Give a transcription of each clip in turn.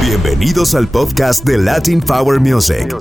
Bienvenidos al podcast de Latin Power Music,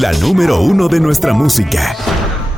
la número uno de nuestra música.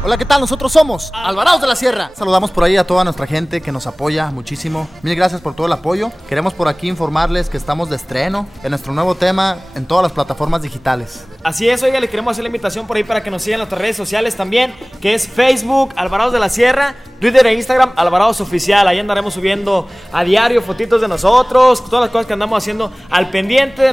Hola, ¿qué tal? Nosotros somos Alvarados de la Sierra. Saludamos por ahí a toda nuestra gente que nos apoya muchísimo. Mil gracias por todo el apoyo. Queremos por aquí informarles que estamos de estreno en nuestro nuevo tema en todas las plataformas digitales. Así es, oiga, le queremos hacer la invitación por ahí para que nos sigan en nuestras redes sociales también, que es Facebook, Alvarados de la Sierra, Twitter e Instagram, Alvarados Oficial. Ahí andaremos subiendo a diario fotitos de nosotros, todas las cosas que andamos haciendo al pendiente de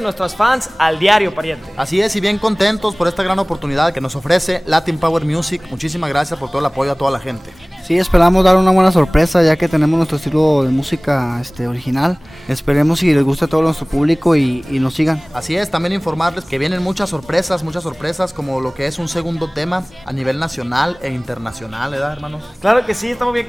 nuestros fans al diario, pariente. Así es, y bien contentos por esta gran oportunidad que nos ofrece Latin Power Music. Muchísimas gracias por todo el apoyo a toda la gente. Sí, esperamos dar una buena sorpresa ya que tenemos nuestro estilo de música este, original. Esperemos si les gusta a todo nuestro público y, y nos sigan. Así es, también informarles que vienen muchas sorpresas, muchas sorpresas, como lo que es un segundo tema a nivel nacional e internacional, ¿verdad, hermanos? Claro que sí, estamos bien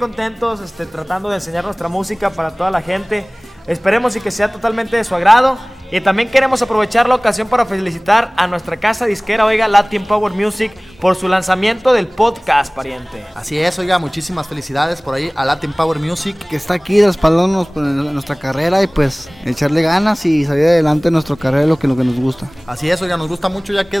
contentos este, tratando de enseñar nuestra música para toda la gente. Esperemos y que sea totalmente de su agrado. Y también queremos aprovechar la ocasión para felicitar a nuestra casa disquera, oiga, Latin Power Music, por su lanzamiento del podcast, pariente. Así es, oiga, muchísimas felicidades por ahí a Latin Power Music. Que está aquí respaldándonos pues, en nuestra carrera y pues echarle ganas y salir adelante en nuestra carrera lo que, lo que nos gusta. Así es, oiga, nos gusta mucho ya que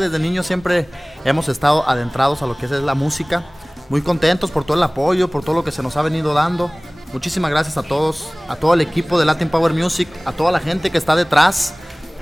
desde niños siempre hemos estado adentrados a lo que es la música. Muy contentos por todo el apoyo, por todo lo que se nos ha venido dando. Muchísimas gracias a todos, a todo el equipo de Latin Power Music, a toda la gente que está detrás,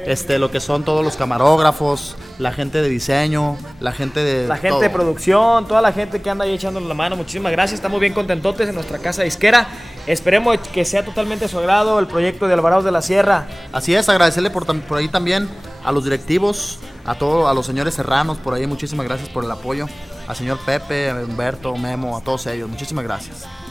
este, lo que son todos los camarógrafos, la gente de diseño, la gente de La gente todo. de producción, toda la gente que anda ahí echándonos la mano, muchísimas gracias. Estamos bien contentotes en nuestra casa disquera. Esperemos que sea totalmente su agrado el proyecto de Alvarados de la Sierra. Así es, agradecerle por, por ahí también a los directivos, a todos, a los señores serranos por ahí, muchísimas gracias por el apoyo. Al señor Pepe, a Humberto, Memo, a todos ellos, muchísimas gracias.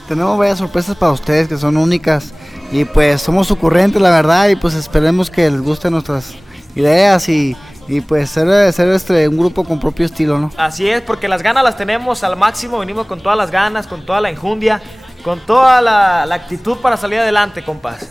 Tenemos varias sorpresas para ustedes que son únicas y pues somos ocurrentes la verdad y pues esperemos que les gusten nuestras ideas y, y pues ser, ser este, un grupo con propio estilo, ¿no? Así es, porque las ganas las tenemos al máximo, venimos con todas las ganas, con toda la enjundia, con toda la, la actitud para salir adelante, compas.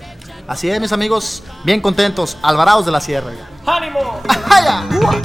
Así es, mis amigos, bien contentos, Alvarados de la Sierra. ¡Ánimo!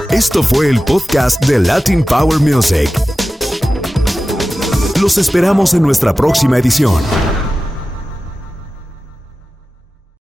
Esto fue el podcast de Latin Power Music. Los esperamos en nuestra próxima edición.